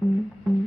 嗯嗯。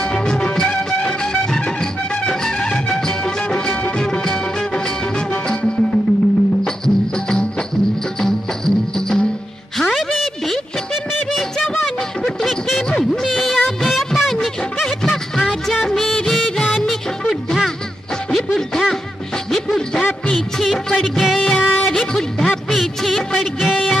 पड़ गया रे बुढ़ा पीछे पड़ गया।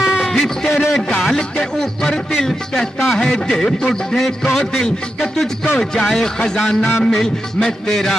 तेरे गाल के ऊपर दिल कहता है दे बुढ़े को दिल कि तुझको जाए खजाना मिल। मैं तेरा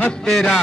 हो तेरा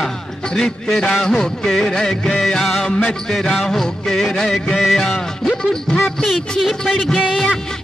री तेरा होके रह गया मैं तेरा होके रह गया। रे बुढ़ा पीछे पड़ गया रे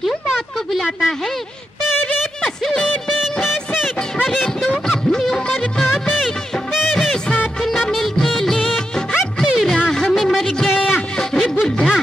क्यों मौत को बुलाता है? तेरे पसली देने से अरे तू अपनी उम्र को देख, तेरे साथ न मिलते ले। हट राह में मर गया, रे बुढ़ा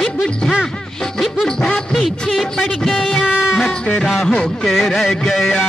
रे बुढ़ा रे बुढ़ा पीछे पड़ गया। मैं राहों होके रह गया।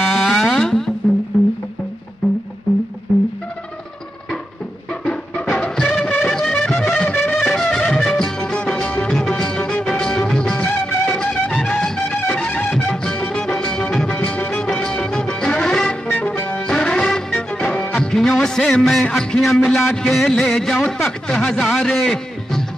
अखियों से मैं अखियाँ मिला के ले जाऊँ तख्त हजारे।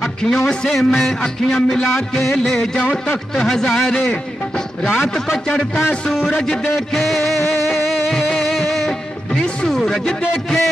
अखियों से मैं अखियाँ मिला के ले जाऊँ तख्त हजारे। रात को चढ़ता सूरज देखे सूरज देखे।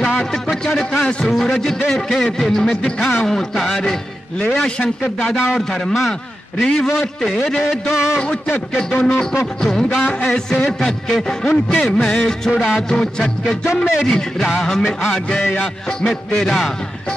रात को चढ़ता सूरज देखे, दिन में दिखाऊँ तारे। ले आ शंकर दादा और धर्मा री वो तेरे दो उचक के दोनों को दूँगा ऐसे धक्के। उनके मैं छुड़ा दूँ छक्के, जो मेरी राह में आ गया। मैं तेरा,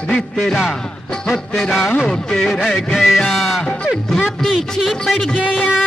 री तेरा, हो तेरा होके रह गया। पीछे पड़ गया।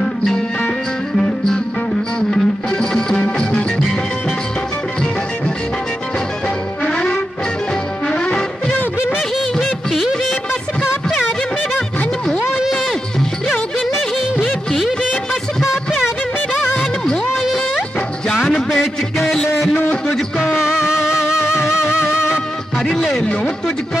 अरे ले लूँ तुझको।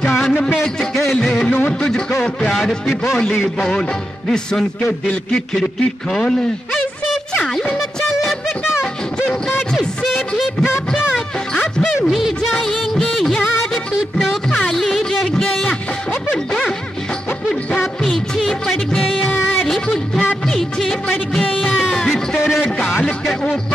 जान बेच के ले लूँ तुझको, प्यार की बोली बोल। री सुन के दिल की खिड़की खोल। ऐसे चाल न चल बेटा जिनका जिससे भी था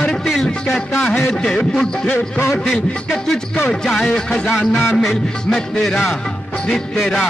पर दिल कहता है, दे बुढ़े को दिल, के तुझको जाए खजाना मिल। मैं तेरा तेरा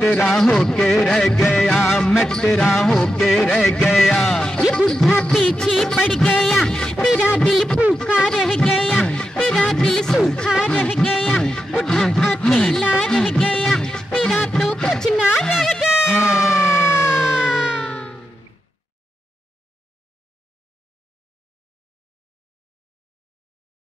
तेरा हो तेरा रह गया, मैं तेरा हो के रह गया। ये बुढ़ा पीछे पड़ गया, तेरा दिल भूखा रह गया